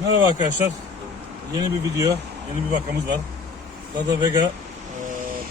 Merhaba arkadaşlar. Yeni bir video, yeni bir vakamız var. Lada Vega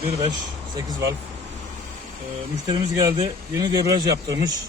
e, 1.5 8 valve. E, müşterimiz geldi. Yeni debriyaj yaptırmış.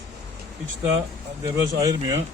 Hiç daha debriyaj ayırmıyor.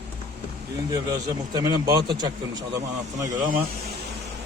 Yeni debriyajda muhtemelen bağıta çaktırmış adamın anlattığına göre ama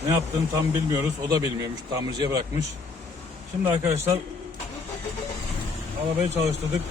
ne yaptığını tam bilmiyoruz. O da bilmiyormuş. Tamirciye bırakmış. Şimdi arkadaşlar arabayı çalıştırdık.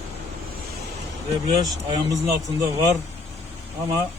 Debriyaj ayağımızın altında var ama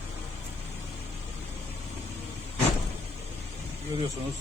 görüyorsunuz.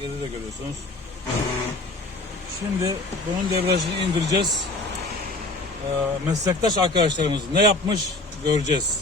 Geride görüyorsunuz. Şimdi bunun debriyajını indireceğiz. Ee, meslektaş arkadaşlarımız ne yapmış göreceğiz.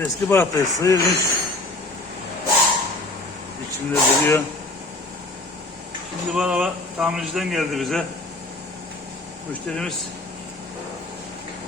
Eski bahtayı sıyırmış. İçinde duruyor. Şimdi bu araba tamirciden geldi bize. Müşterimiz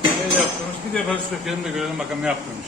ne yaptırmış? Bir defa sökelim de görelim bakalım ne yaptırmış.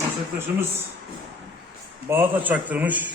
Meslektaşımız bağda çaktırmış.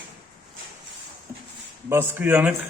Baskı yanık.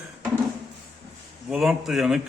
Volant da yanık.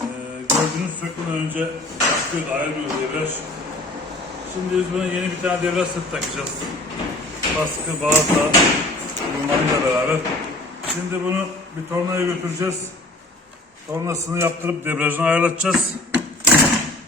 Ee, gördüğünüz sökmeden önce çıkıyordu, ayrılmıyordu debriyaj. Şimdi biz buna yeni bir tane debriyaj sırt takacağız. Baskı, bağırsa, uyumayla beraber. Şimdi bunu bir tornaya götüreceğiz. Tornasını yaptırıp debriyajını ayarlatacağız.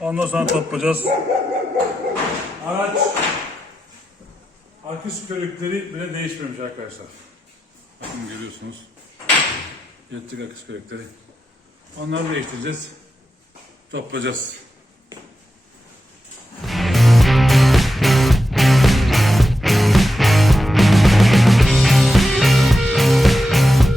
Ondan sonra toplayacağız. Araç akış körükleri bile değişmemiş arkadaşlar. Bakın görüyorsunuz. Yettik akış körükleri. Onları değiştireceğiz. Toplayacağız.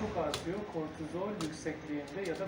Çok artıyor. Kortizol yüksekliğinde ya da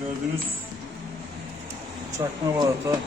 Gördüğünüz çakma balata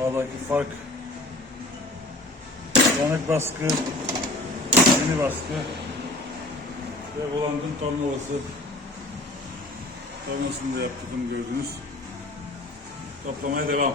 ağdaki fark. Yanık baskı yeni baskı ve volandın tornavası tornasını da yaptırdım gördünüz. Toplamaya devam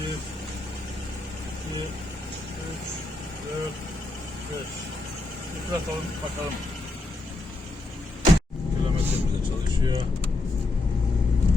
1 2 3 4 5 bir tur atalım bakalım kilometremize çalışıyor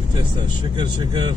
vitesler şeker şeker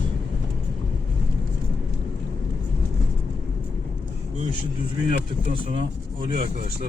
bu işi düzgün yaptıktan sonra oluyor arkadaşlar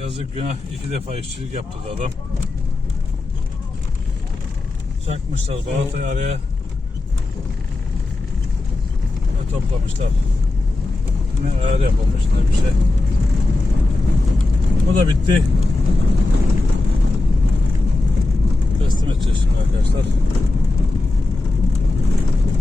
Yazık günah iki defa işçilik yaptı da adam. Çakmışlar balatayı araya ve toplamışlar. Ne ayar yapılmış ne bir şey. Bu da bitti. Teslim edeceğiz şimdi arkadaşlar.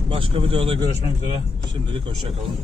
Başka videoda görüşmek üzere. Şimdilik hoşçakalın.